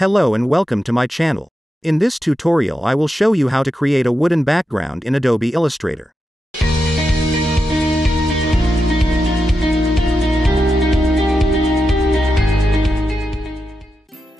Hello and welcome to my channel. In this tutorial I will show you how to create a wooden background in Adobe Illustrator.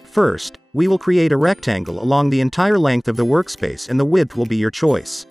First, we will create a rectangle along the entire length of the workspace and the width will be your choice.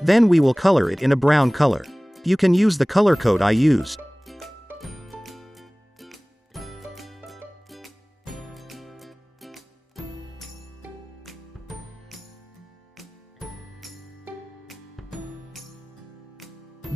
Then we will color it in a brown color. You can use the color code I used.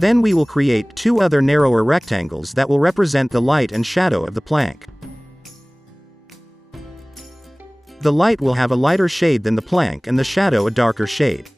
Then we will create two other narrower rectangles that will represent the light and shadow of the plank. The light will have a lighter shade than the plank and the shadow a darker shade.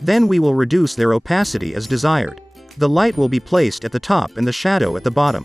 Then we will reduce their opacity as desired. The light will be placed at the top and the shadow at the bottom.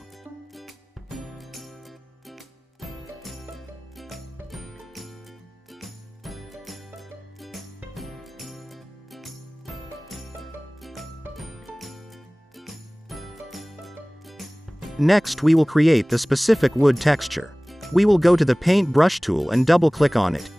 Next we will create the specific wood texture. We will go to the Paint Brush tool and double-click on it.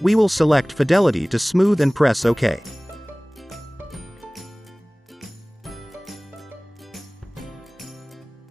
We will select Fidelity to smooth and press OK.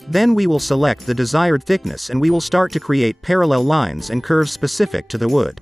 Then we will select the desired thickness and we will start to create parallel lines and curves specific to the wood.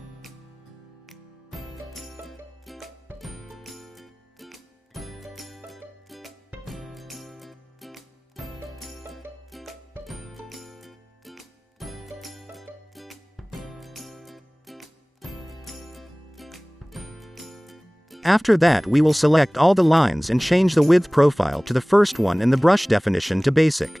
After that we will select all the lines and change the width profile to the first one and the brush definition to basic.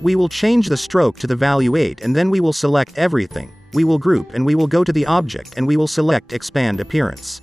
We will change the stroke to the value 8 and then we will select everything, we will group and we will go to the object and we will select expand appearance.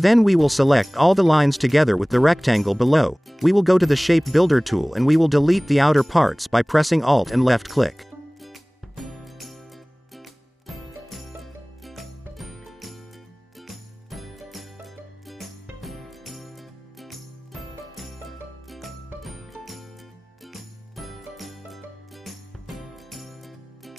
Then we will select all the lines together with the rectangle below, we will go to the Shape Builder tool and we will delete the outer parts by pressing Alt and left click.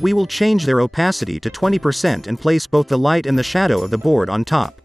We will change their opacity to 20% and place both the light and the shadow of the board on top.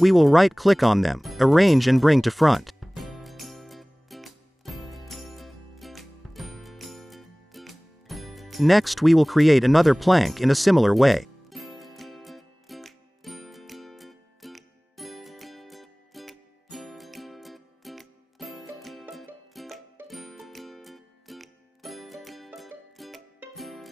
We will right-click on them, arrange and bring to front. Next we will create another plank in a similar way.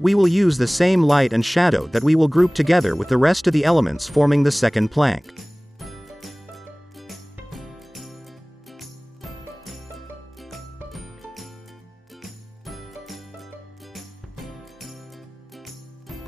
We will use the same light and shadow that we will group together with the rest of the elements forming the second plank.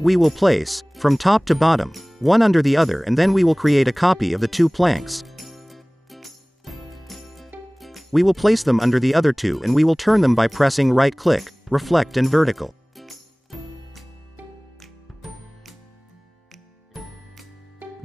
We will place, from top to bottom, one under the other and then we will create a copy of the two planks. We will place them under the other two and we will turn them by pressing right click, reflect and vertical.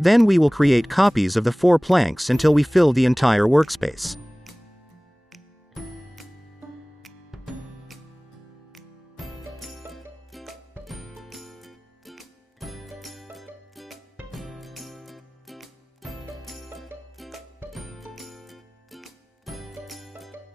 Then we will create copies of the four planks until we fill the entire workspace.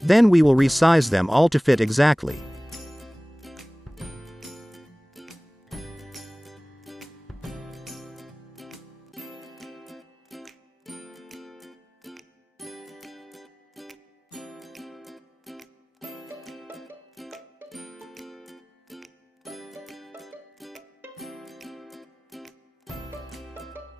Then we will resize them all to fit exactly.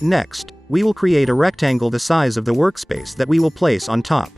Next, we will create a rectangle the size of the workspace that we will place on top.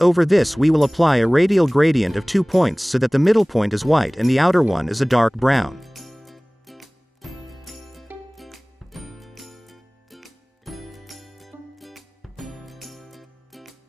Over this we will apply a radial gradient of 2 points so that the middle point is white and the outer one is a dark brown.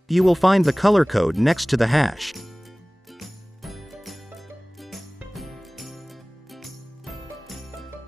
You will find the color code next to the hash.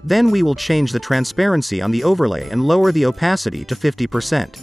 Then we will change the transparency on the overlay and lower the opacity to 50%.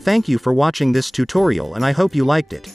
Thank you for watching this tutorial and I hope you liked it.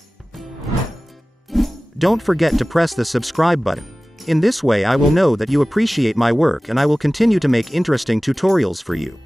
Don't forget to press the subscribe button. In this way I will know that you appreciate my work and I will continue to make interesting tutorials for you.